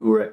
Right.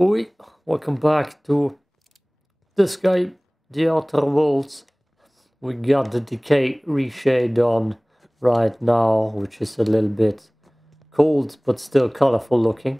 Oi, welcome back to this game, The Outer Worlds. We got the decay reshade on right now, which is a little bit cold but still colorful looking.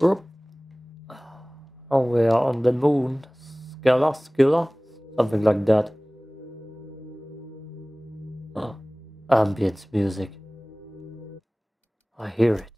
And oh, we are on the moon. Scala, Scala, something like that. Oh, ambience music. I hear it.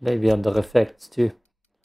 Maybe under effects too.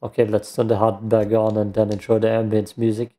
Okay, let's turn the HUD back on and then enjoy the ambience music.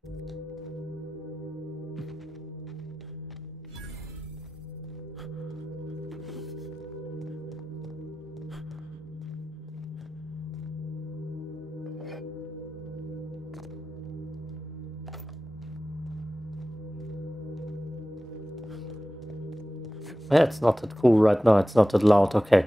Yeah, it's not that cool right now, it's not that loud, okay.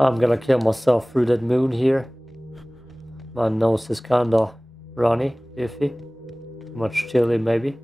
I'm gonna kill myself through that moon here. My nose is kinda runny, iffy. Too much chili maybe.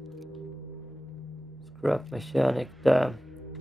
Scrap mechanic, damn.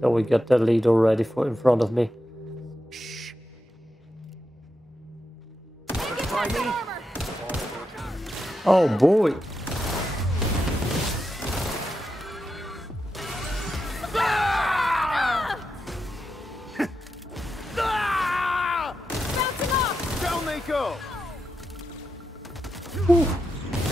Then we got that lead already for in front of me. Shh. Oh boy!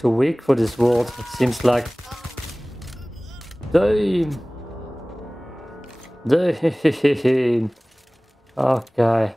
Too weak for this world, it seems like. Damn! Damn! Okay.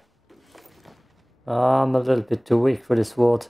I'm a little bit too weak for this world.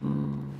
Hmm.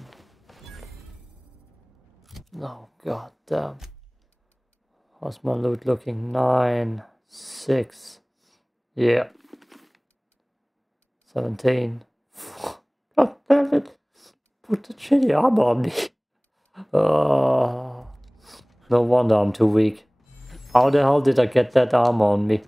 Oh god damn. How's my loot looking? Nine, six. Yeah. 17. Shitty armor on me. Oh, no wonder I'm too weak. How the hell did I get that armor on me?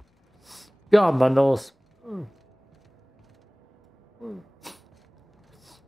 God, my nose.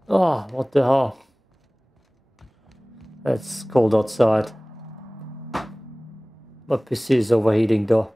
Oh, what the hell? It's cold outside. My PC is overheating though.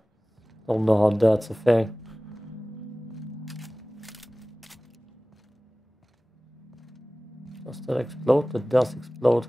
Don't know how that's a thing. That explode? It does explode.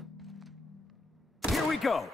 Here we go!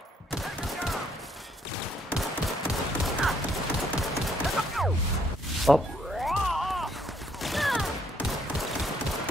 Up.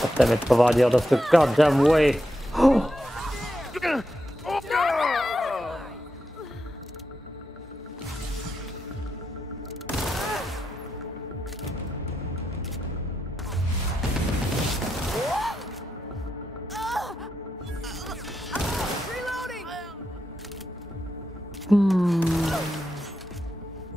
God damn it, out of the goddamn way. Oh.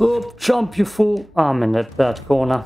Up, jump, you fool. Ah, I'm in that bad corner.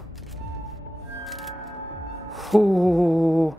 Ooh.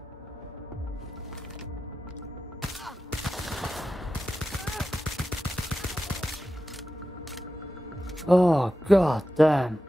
Oh, god damn.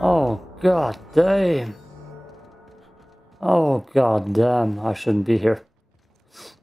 Oh, god damn. Oh, god damn. I shouldn't be here.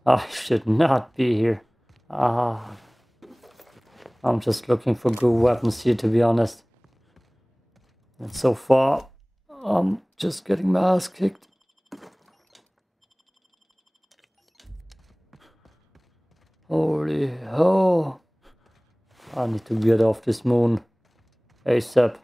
I should not be here. Ah. I'm just looking for good weapons here, to be honest. And so far, I'm just getting my ass kicked. Holy hell. I need to get off this moon ASAP.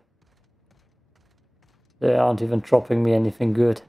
They aren't even dropping me anything good.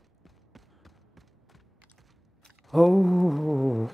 Oh.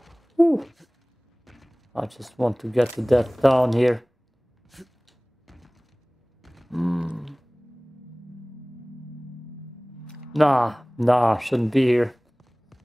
I just want to get to that down here. Hmm. Nah, nah, shouldn't be here.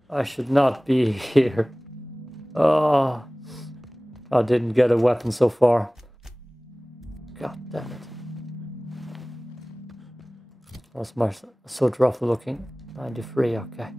I should not be here. Oh, I didn't get a weapon so far. God damn it. That's my sword rough looking. 93, okay.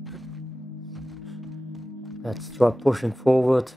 Let's try pushing forward.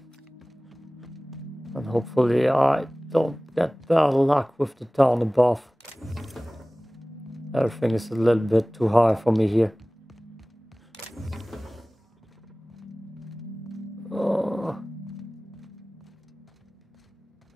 And hopefully I don't get bad luck with the town above. Everything is a little bit too high for me here. Oh.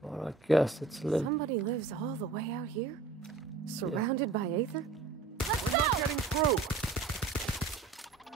But I guess it's a little... Somebody lives all the way out here? Surrounded by Aether? We're not getting through.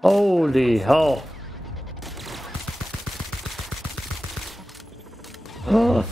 Holy hell! Oh,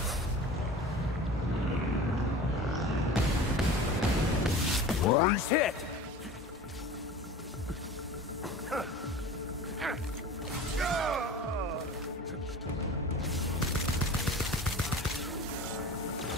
He's hit.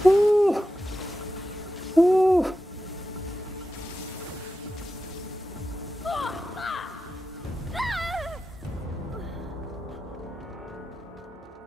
Woo!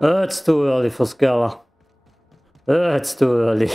Uh, it's too early for Scala. Uh, it's too early.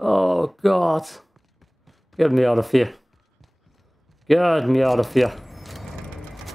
Oh god. Get me out of here. Get me out of here.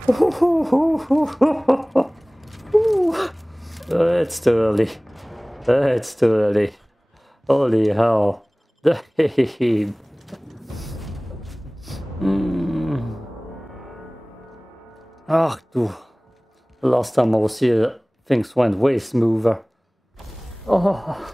Uh, it's too early. Uh, it's too early. Holy hell. Damn. Mm. Ach du. Last time I was here, things went way smoother. Oh.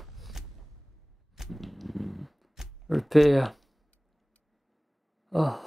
Repair. Oh.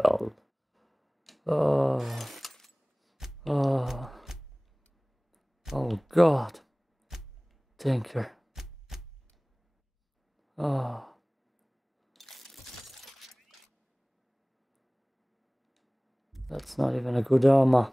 Hell. Oh. Oh. Oh God. Tinker. Oh. That's not even a good armor.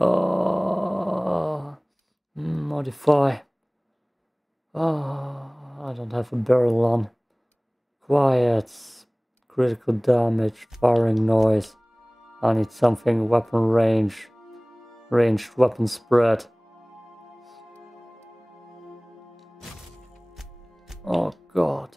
Oh. Mm, Modify. Oh, I don't have a barrel on. Quiet. Critical damage. Firing noise. I need something weapon range. Ranged weapon spread. Oh god.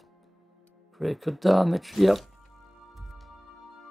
Critical damage, yep.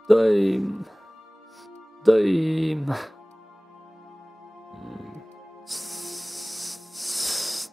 Damn. Damn.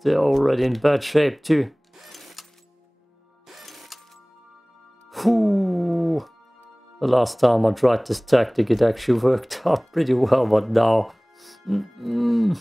They're already in bad shape too. Whew. The last time I tried this tactic, it actually worked out pretty well, but now. Mm-mm.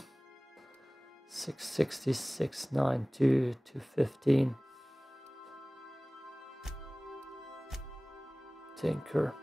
660, 692, 215. Tinker.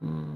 Hmm.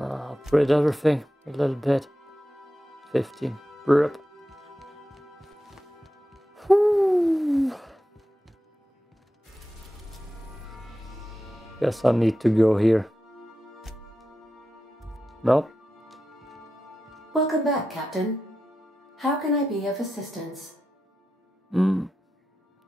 Uh, upgrade everything a little bit. 15. Burp. Whew. Guess I need to go here. Nope. Welcome back, Captain. How can I be of assistance? Mm.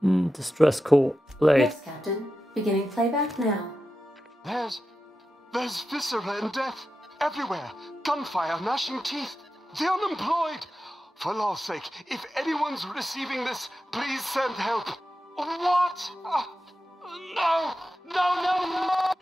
Mm, distress call. Late. Yes, Captain. Beginning playback now. There's. There's viscera and death everywhere. Gunfire, gnashing teeth. The unemployed. For law's sake, if anyone's receiving this, please send help. What? Uh, no! No, no, no!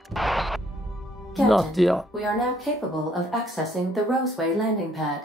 Captain, Not the- we are now capable of accessing the Roseway landing pad.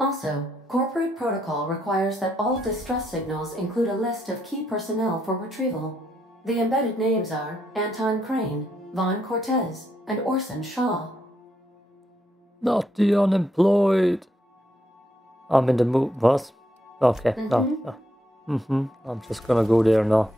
Also, corporate protocol requires that all distress signals include a list of key personnel for retrieval. The embedded names are Anton Crane, Vaughn Cortez, and Orson Shaw. Not the unemployed. I'm in the mood. What? Okay, mm-hmm. no. Mm-hmm. I'm just gonna go there now.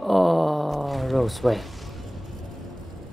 Oh, Roseway.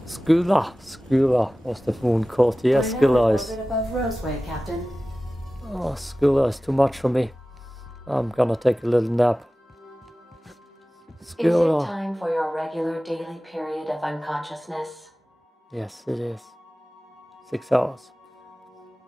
Scylla. Scylla was the moon called. Yes, We're Scylla is. above Roseway, Captain. Oh, Scylla is too much for me. I'm gonna take a little nap. Is it time for your regular daily period of unconsciousness? Yes, it is six hours.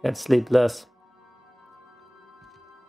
Can sleep less.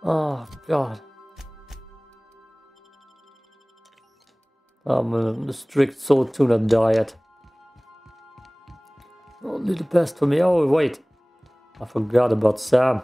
Oh God. I'm on a strict Saltuna diet. Only the best for me. Oh wait, I forgot about Sam.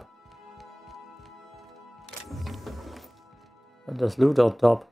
And there's loot on top.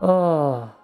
Ah. Oh.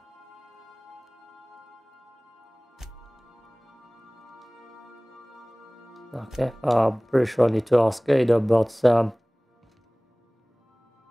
Okay, I'm pretty sure I need to ask Ada about Sam.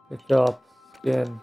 Pick up, skin.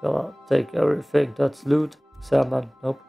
Gotta take everything that's loot. Salmon, nope.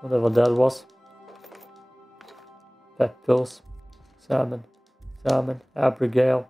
Whatever that was. Pet pills. Salmon. Salmon. Abigail.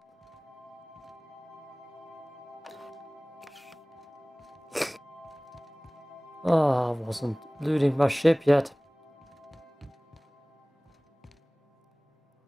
Ah, I wasn't looting my ship yet.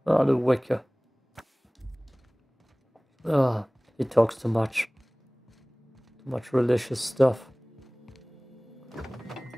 Ah, the Vicar. Ah, he talks too much. Too much religious stuff.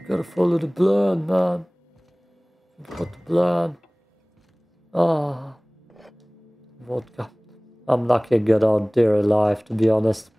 Gotta follow the plan, man. Got the plan. Ah. Vodka. I'm lucky I got out there alive, to be honest.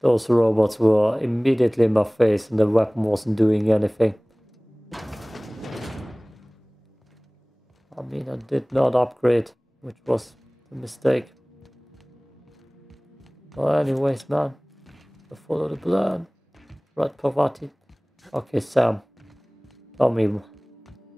Those robots were immediately in my face and the weapon wasn't doing anything. I mean, I did not upgrade, which was a mistake. Well, anyways, man, I follow the plan. Right, Parvati. Okay, Sam. Tell me,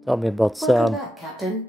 tell me about Welcome Sam. back, Captain.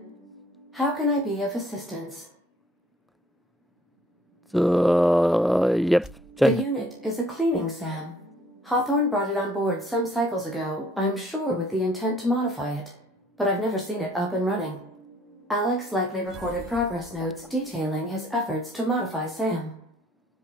How can I be of assistance? Uh, yep, The unit is a cleaning SAM. Hawthorne brought it on board some cycles ago, I'm sure with the intent to modify it, but I've never seen it up and running. Alex likely recorded progress notes detailing his efforts to modify SAM.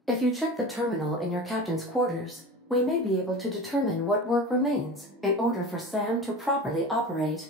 If you check the terminal in your captain's quarters, we may be able to determine what work remains in order for SAM to properly operate.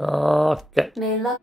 Okay, May luck.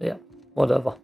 yeah, whatever.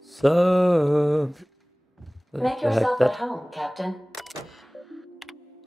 So, Make yourself at home, Captain.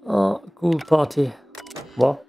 Oh, cool party. What?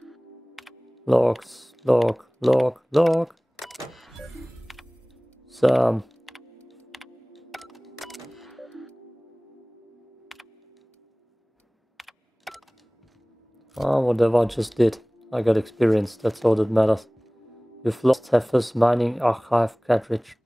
Logs, log, log, log. Sam. Ah, whatever I just did. I got experience, that's all that matters. You've lost Heifer's mining archive cartridge.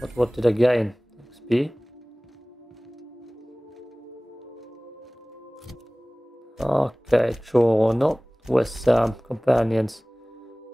But what did I gain? XP? Okay, sure not with um, companions.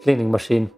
Cleaning machine.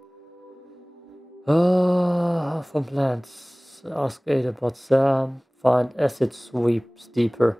Uh, from plants. Ask Ada about Sam. Find acid sweeps deeper.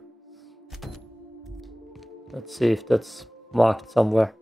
Let's see if that's marked somewhere.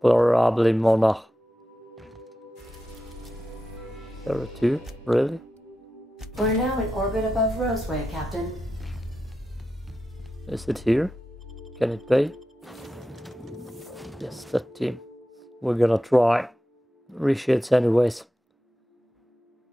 Probably Monarch. There are two? Really? We're now in orbit above Roseway, Captain. Is it here? Can it be? Yes, that team. We're gonna try. Reshades anyways.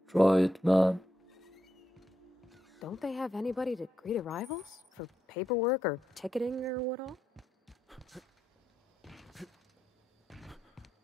Try it, man. Don't they have anybody to greet arrivals? For paperwork or ticketing or what all?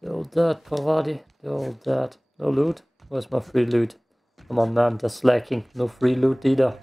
The old dad, Parvati. The old dad. No loot? Where's my free loot? Come on, man. That's lacking. No free loot either.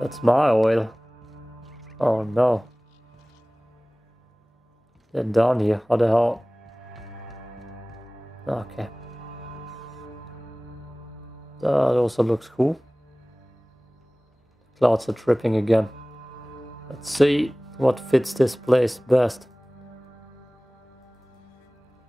That's my oil. Oh no. Get down here. How the hell? Ah, okay. That also looks cool. Clouds are tripping again. Let's see what fits this place best.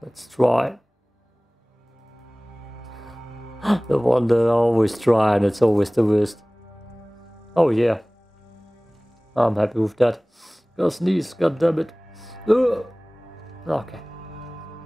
Let's try. the one that I always try and it's always the worst. Oh yeah. I'm happy with that. Gotta sneeze, god damn it. Ugh. Okay.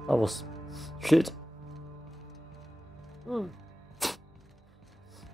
That was shit. Hmm.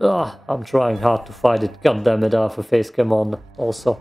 Ah, I'm trying hard to fight it. God damn it, I have a face cam on also.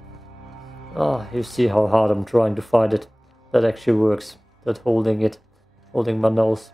Ah, you see how hard I'm trying to fight it. That actually works. That holding it. Holding my nose.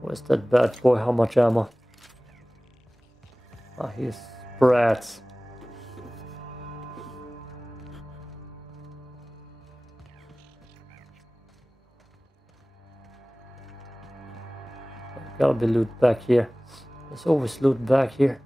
Where's that bad boy? How much ammo? Ah, he's brats. Gotta be loot back here. There's always loot back here.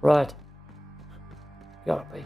Right. Gotta be.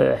Eh.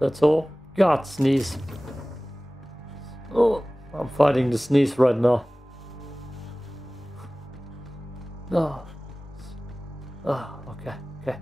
That's all. God, sneeze. Oh, I'm fighting the sneeze right now. Oh. Oh, okay, okay.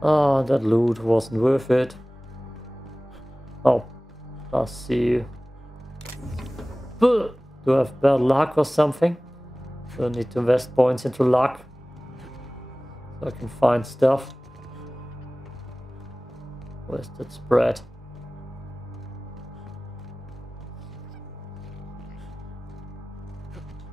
Ah, that loot wasn't worth it. Oh, see you. Do I have bad luck or something? Do I need to invest points into luck? So I can find stuff. Where's that spread?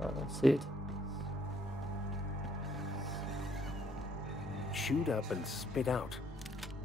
I don't see it. Chewed up and spit out.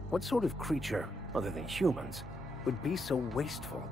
What sort of creature, other than humans, would be so wasteful?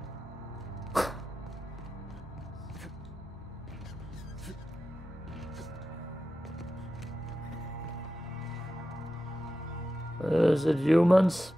Is it humans?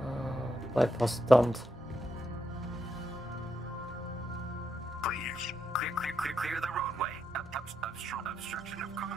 Uh, bypass stunt.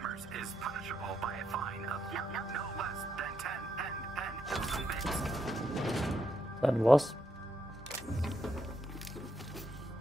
Commerce is punishable by a fine of no, no, no less than 10 and, and thousand bits. That was.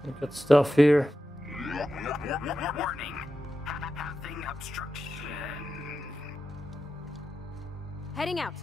We got stuff here. Warning, pathing obstruction. Heading out.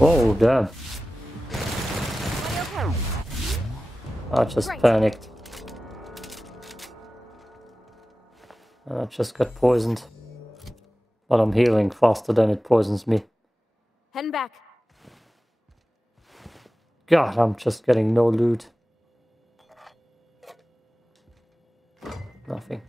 Oh, damn. Are you okay? I just panicked. I just got poisoned. But I'm healing faster than it poisons me. Heading back. God, I'm just getting no loot. Nothing.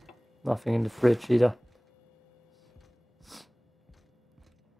Nothing in the fridge either.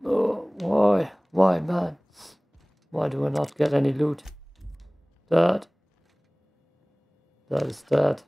Oh, why? Why, man? Why do I not get any loot? Dad? Dad is dead.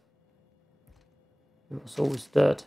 He was always dead.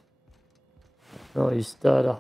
No, he's dead.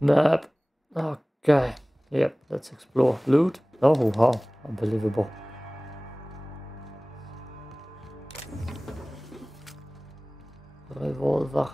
Map. Okay. Yep, let's explore. Loot? Oh, wow. Unbelievable. Revolver.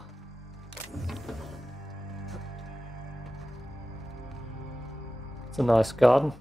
It's a nice garden.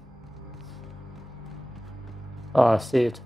Ah, I see it.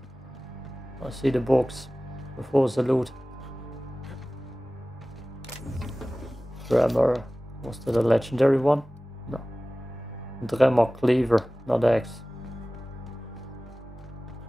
I see the box before the loot. Dremor. Was that a legendary one? No. Dremor Cleaver, not X.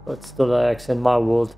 But still X in my world.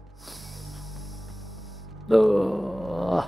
Ugh.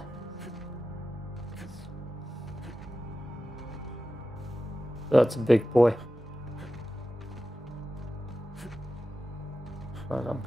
That's a big boy.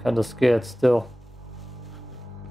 I'm kinda scared still.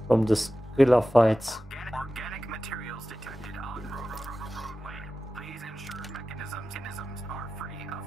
From the Skrilla fights. Organic, materials detected on road, road, road, road, roadway. Please ensure mechanisms, mechanisms are free of.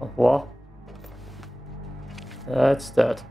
Of what? That's that.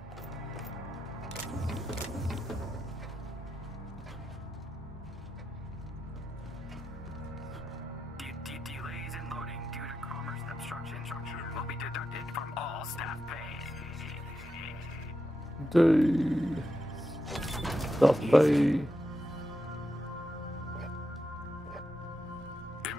De- de- delays in loading due to commerce obstruction will be deducted from all staff pay. Do stuff bay.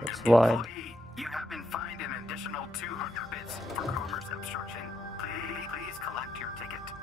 That's. Employee, you have been fined an additional 200 bits for commerce obstruction. Please, please collect your ticket.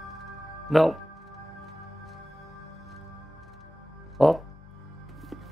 No. Up.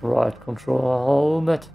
Right control helmet.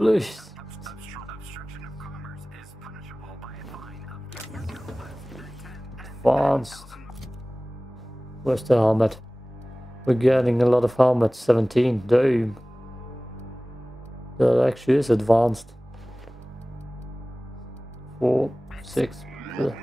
And Advanced. Where's the helmet? We're getting a lot of helmets. 17. Damn. That actually is advanced. Four, six. ugh.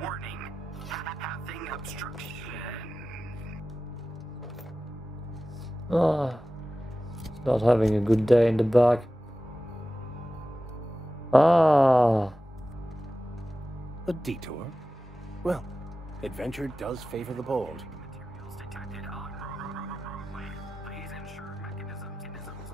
Warning, pathing obstruction. Ah, not having a good day in the back. Ah, A detour? Well, adventure does favor the bold.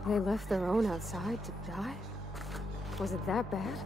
They left their own outside to die? Was it that bad?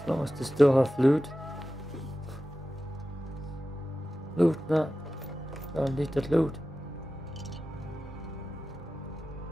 As long as they still have loot. Loot, man. I need that loot.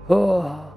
Oh,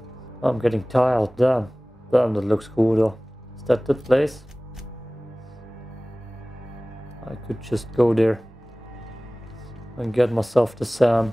I'm getting tired. Damn. Damn, that looks cool though. Is that the place? I could just go there and get myself the sand.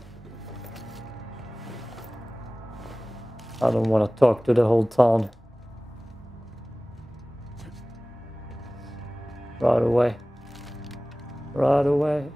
I don't want to talk to the whole town. Right away. Right away.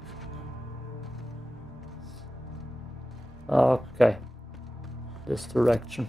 Okay. This direction.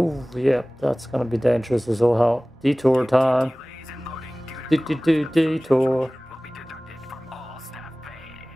Oh, yeah, that's gonna be dangerous as all hell. Detour time. Delays in loading due to De- de- de- Detour. will be deducted from all staff pay.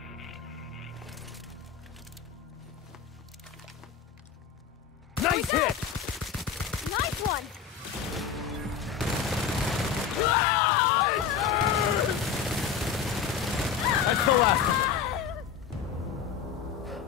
Nice hit! Nice one! That's the last one.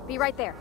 Be right there.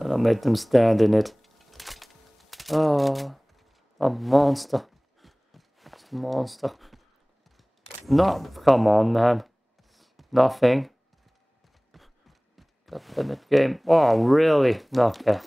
And I made them stand in it. A monster. A monster. No, come on, man. Nothing. God damn game. Oh, really? Okay.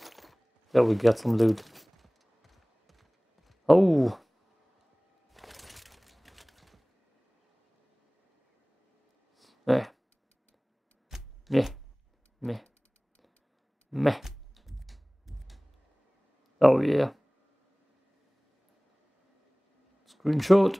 There we get some loot. Oh. Meh. Meh. Meh. Meh. Oh yeah. Screenshot.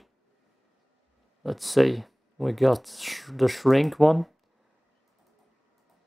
Let's see. We got sh the shrink one.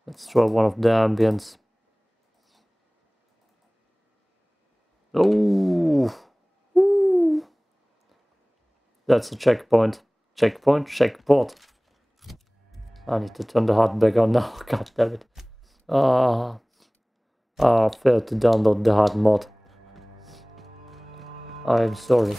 Let's try one of the ambience. Oh. That's a checkpoint. Checkpoint, checkpoint. I need to turn the HUD back on now. God damn it. Ah. Ah, failed to download the hard mod. I'm sorry.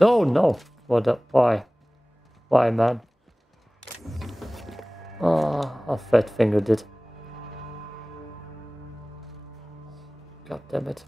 No, no. What? The, why? Why, man? Ah, I fat fingered did. God damn it.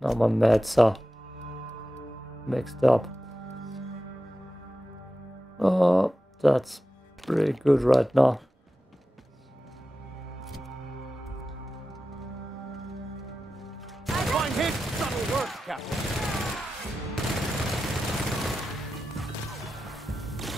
Now my meds are mixed up. Oh, that's pretty good right now.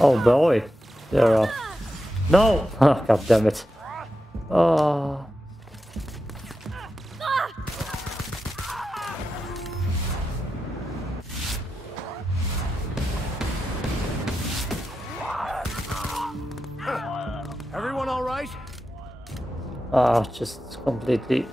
Oh boy, there are. No! God damn it. Oh. Everyone all right? Ah, just completely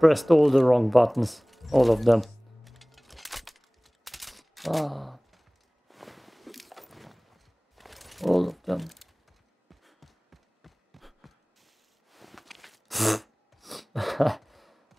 pressed all the wrong buttons. All of them. Ah. All of them.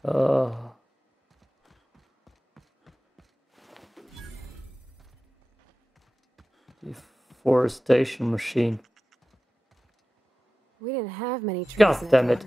Ah. Deforestation machine. We didn't have many trees. God damn it.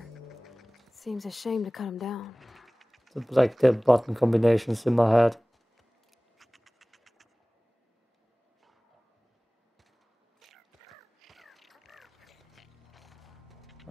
Seems a shame to cut them down. The black tab button combinations in my head.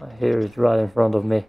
I hear it right in front of me.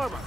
Armor.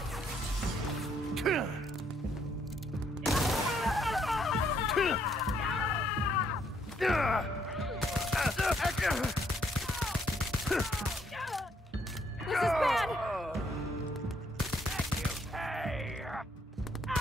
This is bad.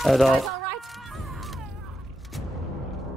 At all. All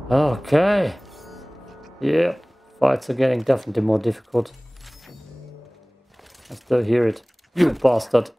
right. Okay. Yeah, fights are getting definitely more difficult. I still hear it. You bastard.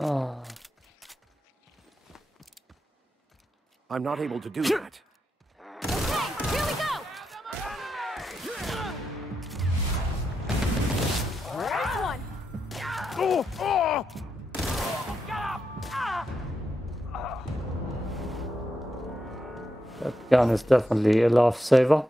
Ah. I'm not able to do that. Okay, here we go! Nice one! Oh, oh! That gun is definitely a lifesaver.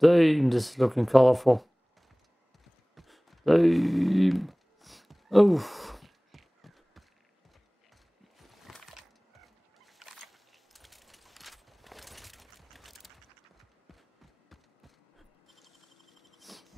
Damn, this is looking colorful. Damn. Oh.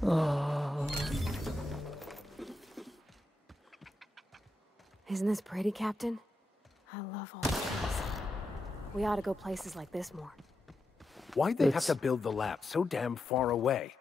Ah. Isn't this pretty, Captain? I love all this. We ought to go places like this more. Why'd they have to build the lab so damn far away?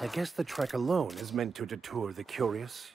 I guess the trek alone is meant to deter the curious.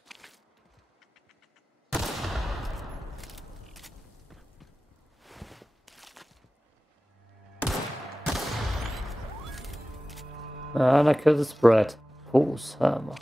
And I could spread. Horse hammer.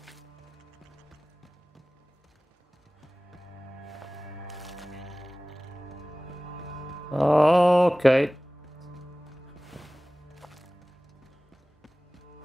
Okay.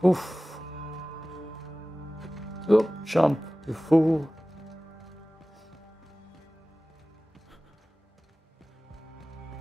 Oof. Up, jump, you fool.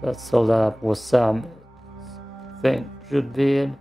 That's all that was Sam thing should be in.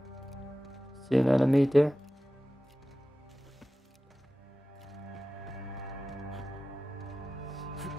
See an enemy there?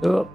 Up.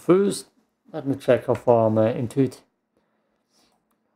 First, let me check how far I'm uh, into it.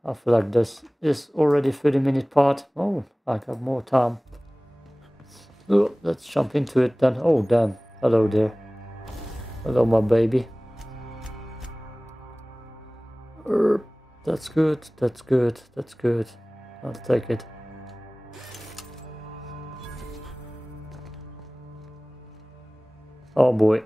I feel like this is already 30 minute part. Oh, I got more time. Oh, let's jump into it then. Oh, damn. Hello there. Hello, my baby. Er, that's good. That's good. That's good. I'll take it. Oh boy.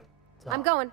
I'm going.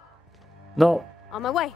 No, On my way.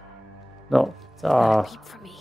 no. Ah, Peep for me.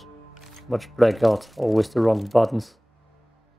much blackout. Always the wrong buttons.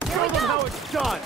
Show them how it's done!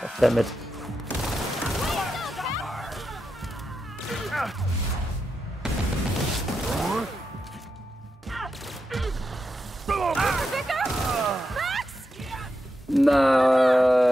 God damn it. Max!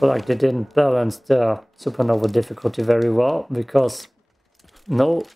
Feel like they didn't balance the supernova difficulty very well because no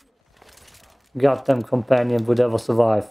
goddamn companion would ever survive.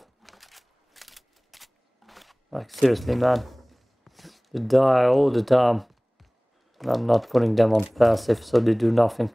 Like seriously man. They die all the time. And I'm not putting them on passive so they do nothing.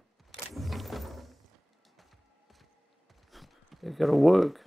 They gotta work.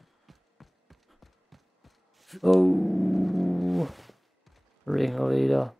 Oh ringleader.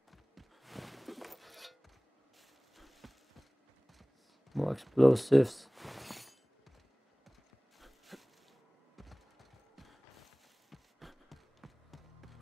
More explosives.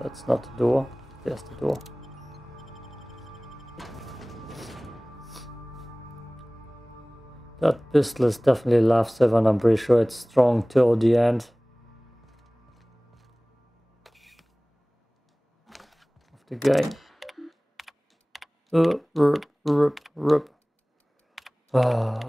That's not the door. There's the door. That pistol is definitely a lifesaver and I'm pretty sure it's strong till the end. Of the game. Uh, rup, rup, rup. Ah.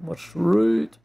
Much root.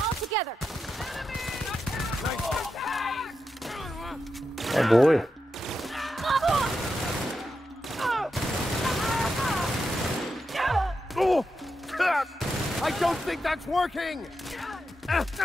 All together. Oh boy. I don't think that's working! Let's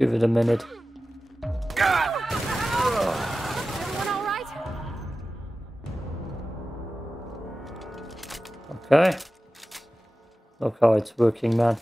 give it a minute. Everyone all right? Okay. Look how it's working, man.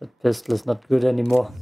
The pistol is not good anymore.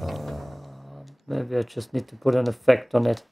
Uh, maybe I just need to put an effect on it.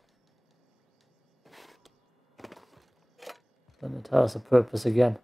It has a purpose again.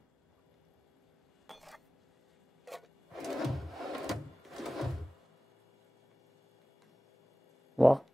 What?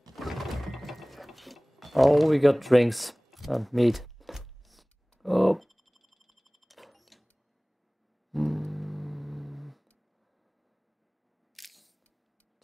Oh, we got drinks and meat. Oh. Hmm.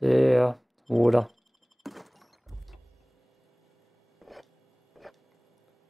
There, water.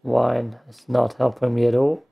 Wine is not helping me at all.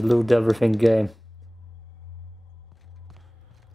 Loot everything game.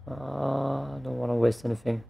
Ah, I don't want to waste anything.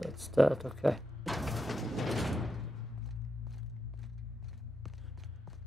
That's that, okay.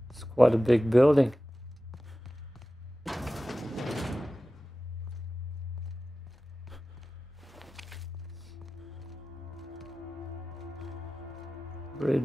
It's quite a big building.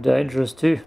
Dangerous too.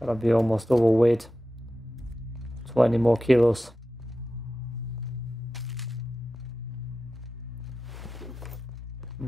Gotta be almost overweight. 20 more kilos.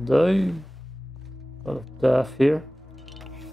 Down. A lot of death here.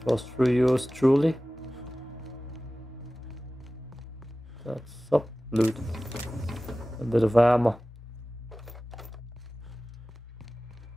Goes through yours truly. That's up loot. A bit of ammo.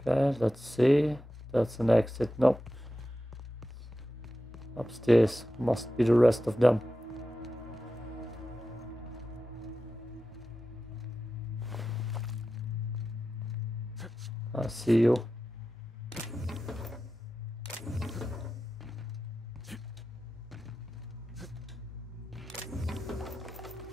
Okay, let's see. That's an exit. Nope. Upstairs must be the rest of them. I see you.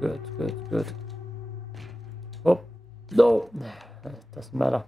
Good, good, good. Oh, no! It doesn't matter.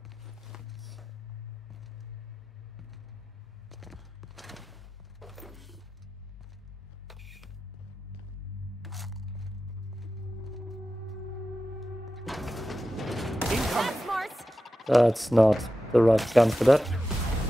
That's not the right gun for that.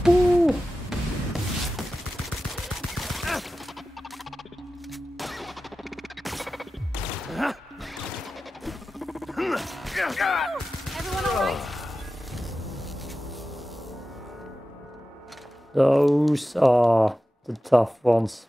Ooh. Everyone all right? Those are the tough ones.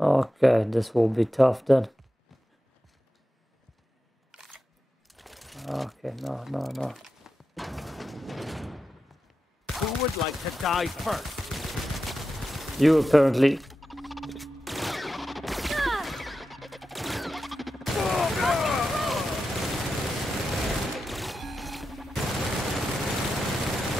Okay, this will be tough then. No, no, no. Who would like to die first? You apparently.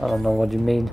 I don't know what you mean.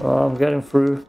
Oh, I'm getting through.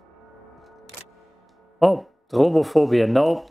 Robophobia. No.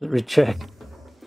Recheck.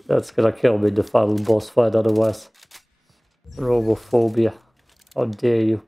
That's gonna kill me the final boss fight otherwise. Robophobia. How dare you.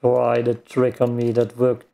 Try the trick on me that worked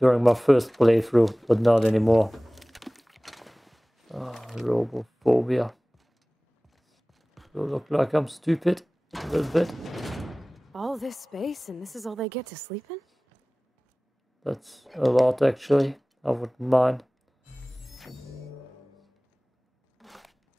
during my first playthrough, but not anymore. Ah, Robophobia. Do look like I'm stupid a little bit. All this space, and this is all they get to sleep in? That's a lot actually. I wouldn't mind.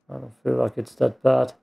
I don't feel like it's that bad.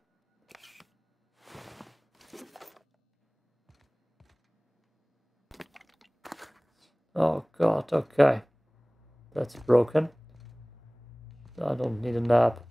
Oh god, okay. That's broken. I don't need a nap.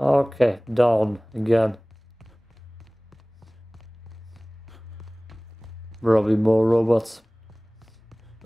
Okay, down again. Probably more robots.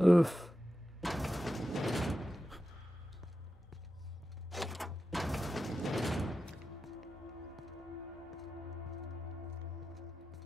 Oof.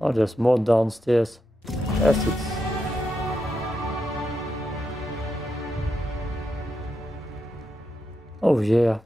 Oh, there's more downstairs. acids. Oh yeah.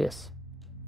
Yes.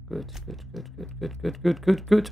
Good, good, good, good, good, good, good, good, good.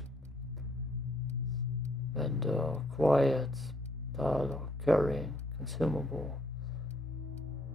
And uh, quiet, dialogue, carrying, consumable.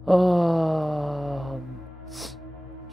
Um,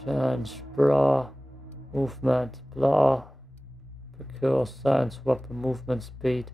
change, bra, movement, blah, procure science, weapon, movement, speed.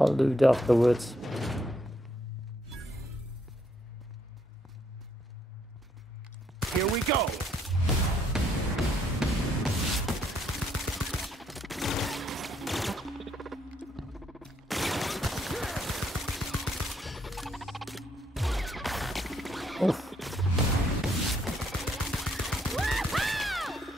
I'll do it afterwards.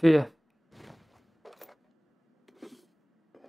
Here.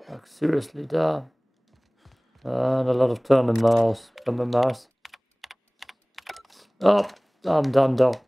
Like seriously damn. And a lot of turning mouse. Turning mouse. Oh, I'm done though.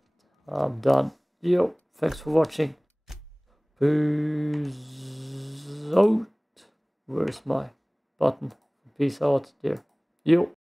I'm done. Yo, thanks for watching. Peace out. Where's my button? Peace out there. Yo.